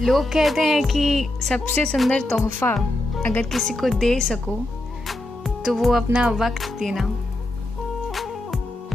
लोग कहते हैं कि सबसे सुंदर तोहफ़ा अगर किसी को दे सको तो वो अपना वक्त देना।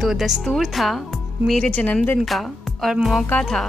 तो दस्तूर था, मेरे जन्मदिन का और मौका था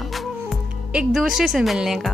एक दूसरे से मिलने का।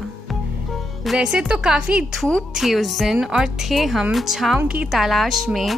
वैसे तो काफ़ी धूप थी उस दिन और थे हम छाँव की तलाश में,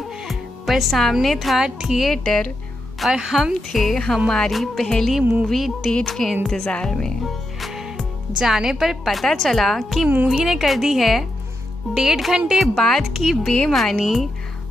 पर सामने था थिएटर और हम थे हमारी पहली मूवी डेट के इंतज़ार में। जाने पर पता चला कि मूवी ने कर दी है। डेढ़ घंटे बाद की बेमानी।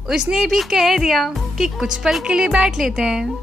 उसने भी कह दिया कि कुछ पल के लिए बैठ लेते हैं,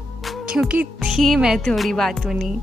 क्योंकि थी मैं थोड़ी बातों नहीं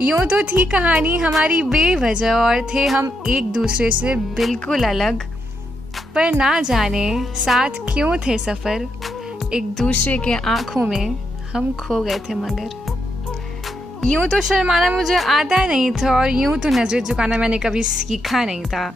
यूँ तो थी कहानी हमारी बेवजह और थे हम एक दूसरे से बिल्कुल अलग। पर ना जाने साथ क्यों थे सफ़र। एक दूसरे के आँखों में हम खो गए थे मगर। यूँ तो शर्माना मुझे आता नहीं था और यूँ तो नज़र झुकाना मैंने कभी सीखा नहीं था।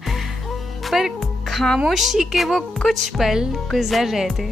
पर खामोशी के वो कुछ पल गुजर रहे थे।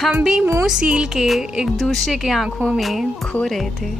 हम भी मुँह सील के एक दूसरे के आँखों में खो रहे थे।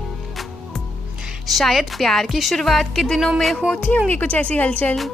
शायद प्यार की शुरुआत के दिनों में होती होंगी कुछ ऐसी हलचल।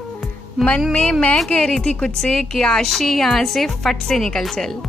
मन में मैं कह रही थी कुछ से कि आशी यहाँ से फट से निकल चल।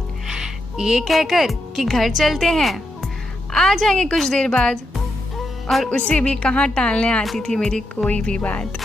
ये कहकर कि घर चलते हैं। आ जाएँगे कुछ देर बाद। और उसे भी कहाँ टालने आती थी मेरी कोई भी बात।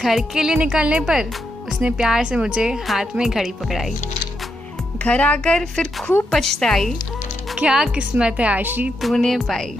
घर के लिए निकलने पर उसने प्यार से मुझे हाथ में घड़ी पकड़ाई। घर आकर फिर खूब पछताई, क्या किस्मत है आशी तूने पाई।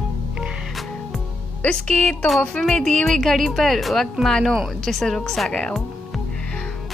उसके तोहफे में दी हुई घड़ी पर वक्त मानो जैसे रुक सा गया हो।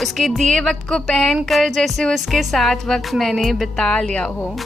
उसके दिए वक्त को पहनकर जैसे उसके साथ वक्त मैंने बिता लिया हो।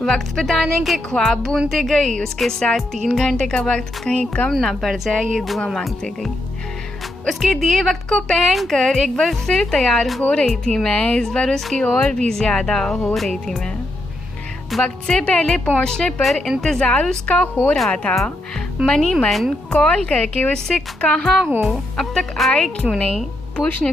वक्त बिताने के ख्वाब बूंदते गई, उसके साथ तीन घंटे का वक्त कहीं कम ना पड़ जाए, ये दुआ मांगते गई। उसके दिए वक्त को पहनकर एक बार फिर तैयार हो रही थी मैं, इस बार उसकी और भी ज़्यादा हो रही थी मैं। वक्त से पहले पहुँचने पर इंतज़ार उसका हो रहा था। मनी मन, कॉल करके उससे कहाँ हो, अब तक आए क्यों नहीं, पूछने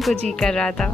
को जी कर रहा था।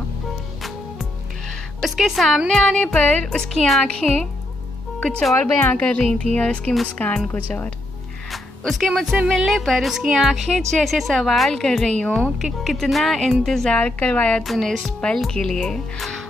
उसके सामने आने पर उसकी आँखें कुछ और बयां कर रही थी और उसकी मुस्कान कुछ और। उसके मुझसे मिलने पर उसकी आँखें जैसे सवाल कर रही हों कि कितना इंतज़ार करवाया तूने इस पल के लिए।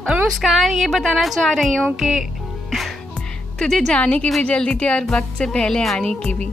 और मुस्कान ये बताना चाह रही हूँ कि तुझे जाने की भी जल्दी थी और वक्त से पहले आने की भी।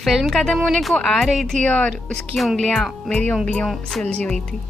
फ़िल्म ख़त्म होने को आ रही थी और उसकी उंगलियाँ, मेरी उंगलियों से उलझी हुई थी।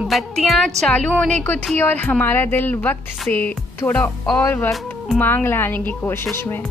बत्तियाँ चालू होने को थी और हमारा दिल वक्त से, थोड़ा और वक्त मांग लाने की कोशिश में।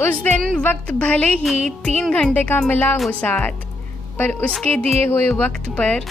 उस दिन वक्त भले ही तीन घंटे का मिला हो साथ, पर उसके दिए हुए वक्त पर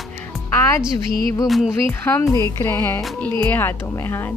आज भी वो मूवी हम देख रहे हैं, लिए हाथों में हाथ।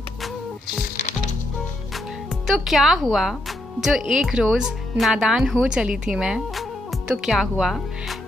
तो क्या हुआ? जो एक रोज़ नादान हो चली थी मैं तो क्या हुआ?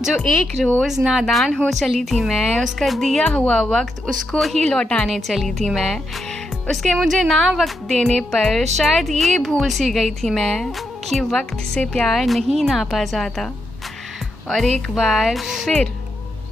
जो एक रोज़ नादान हो चली थी मैं, उसका दिया हुआ वक्त उसको ही लौटाने चली थी मैं उसके मुझे ना वक्त देने पर शायद ये भूल सी गई थी मैं कि वक्त से प्यार नहीं नापा जाता। और एक बार फिर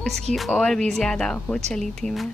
उसकी और भी ज़्यादा हो चली थी मैं।